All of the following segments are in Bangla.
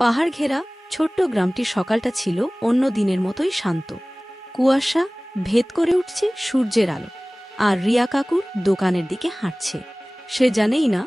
পাহাড় ঘেরা ছোট্ট গ্রামটির সকালটা ছিল অন্য দিনের মতোই শান্ত। কুয়াশা ভেদ করে উঠছে সূর্যের আলো, আর রিয়া কাকুর দোকানের দিকে হাঁটছে। সে জানেই না,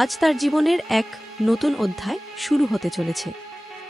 আজ তার জীবনের এক নতুন অধ্যায় শুরু হতে চলেছে।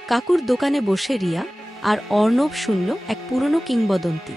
কাকুর দোকানে বসে রিয়া আর অর্ণব শুনল এক পুরনো কিংবদন্তি।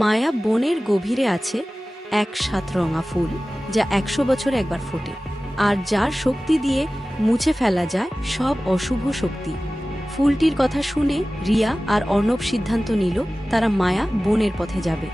মায়া বনের গভীরে আছে এক সাতরঙা ফুল, যা একশো বছরে একবার ফোটে। আর যার শক্তি দিয়ে মুছে ফেলা যায় সব অশুভ শক্তি। ফুলটির কথা শুনে রিয়া আর অর্ণব সিদ্ধান্ত নিল, তারা মায়া বনের পথে যাবে।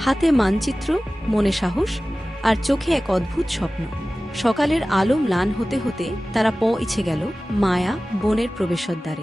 হাতে মানচিত্র, মনে সাহস আর চোখে এক অদ্ভুত স্বপ্ন। সকালের আলো ম্লান হতে হতে তারা প পৌঁছে গেল মায়া বনের প্রবেশদ্বারে।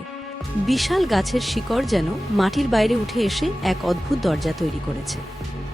বিশাল গাছের শিকড় যেন মাটির বাইরে উঠে এসে এক অদ্ভুত দরজা তৈরি করেছে।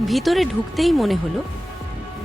ভিতরে ঢুকতেই মনে হলো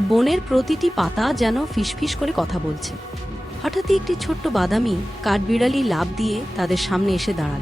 বনের প্রতিটি পাতা যেন ফিসফিস করে কথা বলছে। হঠাৎই একটি ছোট্ট বাদামি কাঠবিড়ালি লাভ দিয়ে তাদের সামনে এসে দাঁড়াল।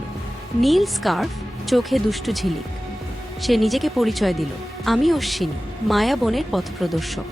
নীল স্কার্ফ, চোখে দুষ্টু ঝিলিক। সে নিজেকে পরিচয় দিল। আমি অশ্বিনী, মায়া বনের পথপ্রদর্শক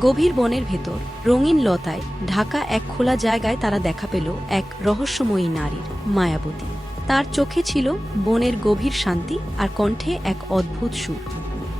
গভীর বনের ভেতর, রঙিন লতায়, ঢাকা এক খোলা জায়গায় তারা দেখা পেল এক রহস্যময়ী নারীর মায়াবতী। তার চোখে ছিল বনের গভীর শান্তি আর কণ্ঠে এক অদ্ভুত সুর।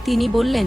তিনি বললেন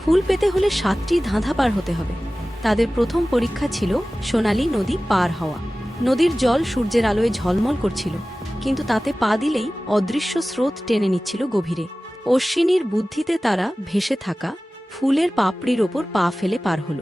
ফুল পেতে হলে সাতটি ধাঁধা পার হতে হবে। তাদের প্রথম পরীক্ষা ছিল সোনালী নদী পার হওয়া। নদীর জল সূর্যের আলোয় ঝলমল করছিল, কিন্তু তাতে পা দিলেই অদৃশ্য স্রোত টেনে নিচ্ছিল গভীরে। অশ্বিনীর বুদ্ধিতে তারা ভেসে থাকা ফুলের পাপড়ির ওপর পা ফেলে পার হল।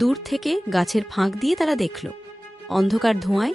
দূর থেকে গাছের ফাঁক দিয়ে তারা দেখল। অন্ধকার ধোঁয়ায়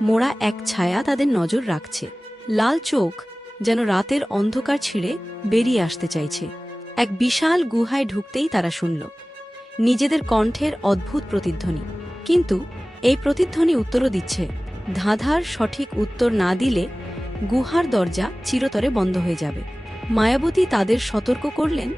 মোড়া এক ছায়া তাদের নজর রাখছে। লাল চোখ যেন রাতের অন্ধকার ছিঁড়ে বেরিয়ে আসতে চাইছে। এক বিশাল গুহায় ঢুকতেই তারা শুনল। নিজেদের কণ্ঠের অদ্ভুত প্রতিধ্বনি। কিন্তু এই প্রতিধ্বনি উত্তরও দিচ্ছে, ধাঁধার সঠিক উত্তর না দিলে গুহার দরজা চিরতরে বন্ধ হয়ে যাবে। মায়াবতী তাদের সতর্ক করলেন,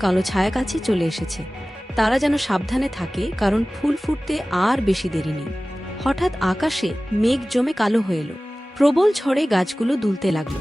কালো ছায়া কাছে চলে এসেছে। তারা যেন সাবধানে থাকে, কারণ ফুল ফুটতে আর বেশি দেরি নেই। হঠাৎ আকাশে মেঘ জমে কালো হয়ে এলো। প্রবল ঝড়ে গাছগুলো দুলতে লাগল।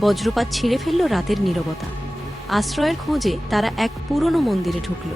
বজ্রপাত ছিঁড়ে ফেলল রাতের নীরবতা। আশ্রয়ের খোঁজে তারা এক পুরনো মন্দিরে ঢুকল।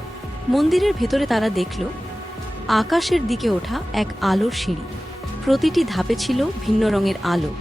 মন্দিরের ভেতরে তারা দেখল, আকাশের দিকে ওঠা এক আলোর সিঁড়ি। প্রতিটি ধাপে ছিল ভিন্ন রঙের আলো,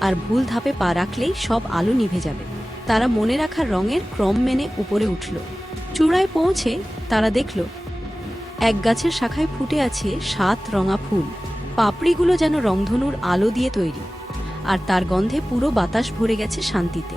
আর ভুল ধাপে পা রাখলেই সব আলো নিভে যাবে। তারা মনে রাখা রঙের ক্রম মেনে উপরে উঠল। চূড়ায় পৌঁছে তারা দেখল, এক গাছের শাখায় ফুটে আছে সাত রঙা ফুল। পাপড়িগুলো যেন রংধনুর আলো দিয়ে তৈরি, আর তার গন্ধে পুরো বাতাস ভরে গেছে শান্তিতে।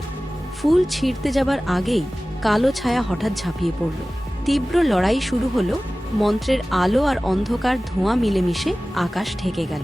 ফুল ছিঁড়তে যাবার আগেই কালো ছায়া হঠাৎ ঝাঁপিয়ে পড়ল। তীব্র লড়াই শুরু হলো, মন্ত্রের আলো আর অন্ধকার ধোঁয়া মিলেমিশে আকাশ ঢেকে গেল।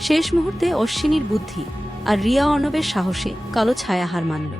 শেষ মুহূর্তে অশ্বিনীর বুদ্ধি আর রিয়া অর্ণবের সাহসে কালো ছায়া হার মানল।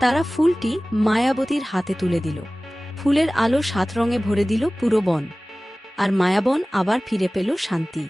তারা ফুলটি মায়াবতীর হাতে তুলে দিল। ফুলের আলো সাত রঙে ভরে দিল পুরো বন। আর মায়াবন আবার ফিরে পেল শান্তি।